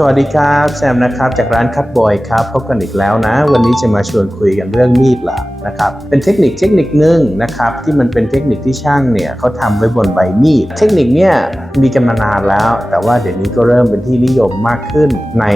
สวัสดีครับแซมนะครับจากร้านคัตบอยครับพบกันอีกแล้วนะ วันนี้จะมาชวนคุยกันเรื่องมีดหละนะครับเป็นเทคนิคเทคนิคนึ่งนะครับที่มันเป็นเทคนิคที่ช่างเนี่ยเขาทำไว้บนใบมีดเทคนิคเนี่ยมีกันมานานแล้ว แต่ว่าเดี๋ยวนี้ก็เริ่มเป็นที่นิยมมากขึ้นใน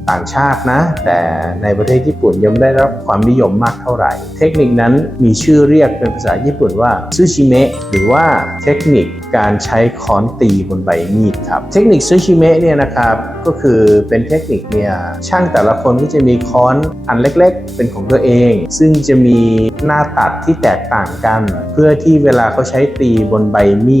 ต่างชาตินะ แต่ในประเทศญี่ปุ่นยังไม่ได้รับความนิยมมากเท่าไหร่ เทคนิคนั้นมีชื่อเรียกเป็นภาษาญี่ปุ่นว่าซูชิเมะหรือว่าเทคนิคการใช้ค้อนตีบนใบมีดครับเทคนิคซูชิเมะเนี่ยนะครับก็คือเป็นเทคนิคเนี่ยช่างแต่ละคนก็จะมีค้อนอันเล็ก ๆ เป็นของตัวเอง ซึ่งจะมีหน้าตัดที่แตกต่างกัน เพื่อที่เวลาเขาใช้ตีบนใบมี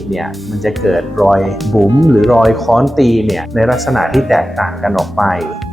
ดเนี่ยมันจะเกิดรอยบุ๋มหรือรอยค้อนตีเนี่ยในลักษณะที่แตกต่างกันออกไป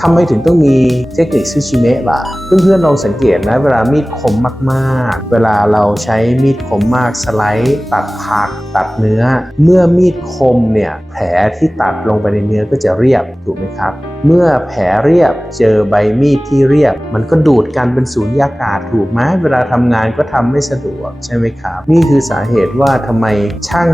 ทำไมถึงต้องมีเทคนิคซูชิเมะล่ะเพื่อนๆลองสังเกตนะเวลามีดคมมากๆ เวลาเราใช้มีดคมมากสไลด์ตัดผักตัดเนื้อ เมื่อมีดคมเนี่ยแผลที่ตัดลงไปในเนื้อก็จะเรียบถูกไหมครับ เมื่อแผลเรียบเจอใบมีดที่เรียบ มันก็ดูดกันเป็นสูญญากาศถูกไหมเวลาทำงานก็ทำไม่สะดวกใช่ไหมครับ นี่คือสาเหตุว่าทำไมช่าง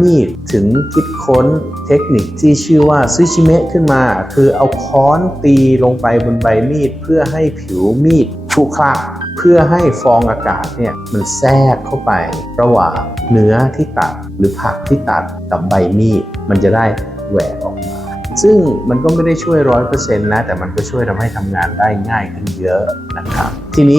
มีดถึงคิดค้นเทคนิคที่ชื่อว่าซูชิเมะขึ้นมา คือเอาค้อนตีลงไปบนใบมีด เพื่อให้ผิวมีดขรุขระเพื่อให้ฟองอากาศเนี่ยมันแทรกเข้าไป ระหว่างเนื้อที่ตัดหรือผักที่ตัดกับใบมีด มันจะได้แหวกออกมา ซึ่งมันก็ไม่ได้ช่วยร้อยเปอร์เซ็นต์นะ แต่มันก็ช่วยทำให้ทำงานได้ง่ายขึ้นเยอะนะครับ ทีนี้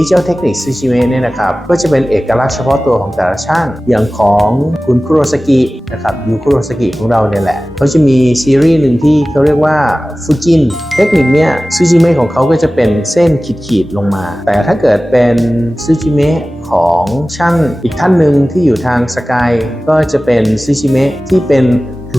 เจ้าเทคนิคซูชิเมะเนี่ยนะครับ ก็จะเป็นเอกลักษณ์เฉพาะตัวของแต่ละช่าง อย่างของคุณคุโรสกินะครับยูคุโรสกิของเราเนี่ยแหละเขาจะมีซีรีส์หนึ่งที่เขาเรียกว่าฟูจินเทคนิคเนี่ยซูชิเมะของเขาก็จะเป็นเส้นขีดๆลงมา แต่ถ้าเกิดเป็นซูชิเมะของช่างอีกท่านหนึ่งที่อยู่ทางสกายก็จะเป็นซูชิเมะที่เป็น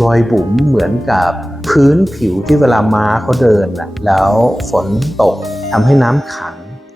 รอยบุ๋มเหมือนกับพื้นผิวที่เวลาม้าเขาเดินน่ะแล้วฝนตกทำให้น้ำขัง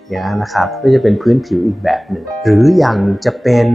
เนี่ยนะครับก็จะเป็นพื้นผิวอีกแบบหนึ่ง หรืออย่างจะเป็น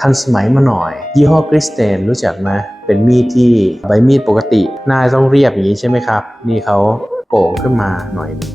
ทันสมัยมาหน่อย ยี่ห้อกริสเตนรู้จักไหมเป็นมีดที่ใบมีดปกติหน้าต้องเรียบอย่างนี้ใช่ไหมครับ นี่เขาโป่งขึ้นมาหน่อยนึง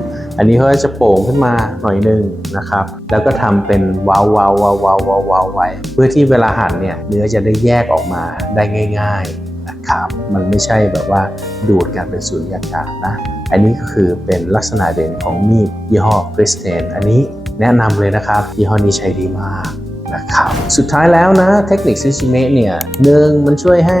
อันนี้เขาจะโป่งขึ้นมาหน่อยหนึงนะครับ แล้วก็ทำเป็นวาววาววาววาววาวาวไว้ เพื่อที่เวลาหั่นเนี่ยเนื้อจะได้แยกออกมาได้ง่าย ๆนะครับ มันไม่ใช่แบบว่าดูดกันเป็นสูญญากาศนะ อันนี้ก็คือเป็นลักษณะเด่นของมีดยี่ห้อกริสเตนอันนี้แนะนำเลยนะครับยี่ห้อนี้ใช้ดีมากนะครับสุดท้ายแล้วนะเทคนิคซูชิเมะเนี่ยหนึ่งมันช่วยให้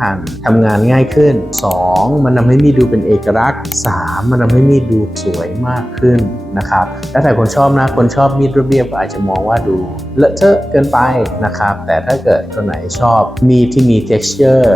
หั่นทำงานง่ายขึ้น 2. มันทำให้มีดดูเป็นเอกลักษณ์ 3. มันทำให้มีดดูสวยมากขึ้นนะครับแล้วแต่คนชอบนะคนชอบมีดเรียบๆก็อาจจะมองว่าดูเลอะเทอะเกินไปนะครับแต่ถ้าเกิดคนไหนชอบมีดที่มี texture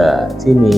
ที่มี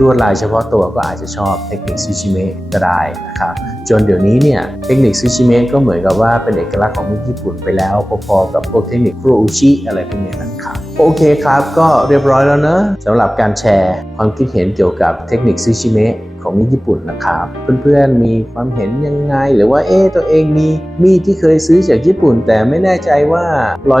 ลวดลายเฉพาะตัวก็อาจจะชอบเทคนิคซูชิเมะก็ได้นะครับจนเดี๋ยวนี้เนี่ยเทคนิคซูชิเมะก็เหมือนกับว่าเป็นเอกลักษณ์ของมีดญี่ปุ่นไปแล้วพอๆกับพวกเทคนิคคุโรอุชิอะไรพวกนี้นะครับ โอเคครับ ก็เรียบร้อยแล้วเนอะสำหรับการแชร์ความคิดเห็นเกี่ยวกับเทคนิคซูชิเมะของมีดญี่ปุ่นนะครับ เพื่อนๆมีความเห็นยังไง หรือว่าเอ๊ตัวเองมีมีดที่เคยซื้อจากญี่ปุ่น แต่ไม่แน่ใจว่ารอ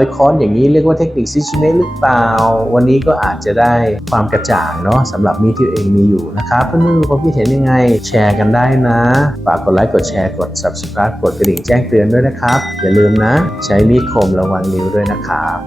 ยค้อนอย่างนี้เรียกว่าเทคนิคซูชิเมะหรือเปล่า วันนี้ก็อาจจะได้ความกระจ่างเนาะสำหรับมีดที่ตัวเองมีอยู่นะครับ เพื่อนๆความคิดเห็นยังไง แชร์กันได้นะ ฝากกดไลค์กดแชร์กด subscribe กดกระดิ่งแจ้งเตือนด้วยนะครับอย่าลืมนะ ใช้มีดคมระวังนิ้วด้วยนะครับ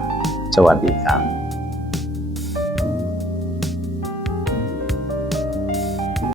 สวัสดีครับ